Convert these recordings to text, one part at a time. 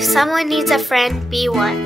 If someone needs a friend, be one.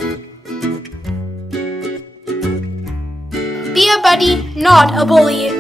Be a buddy, not a bully.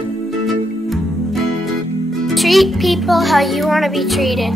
Treat people how you want to be treated.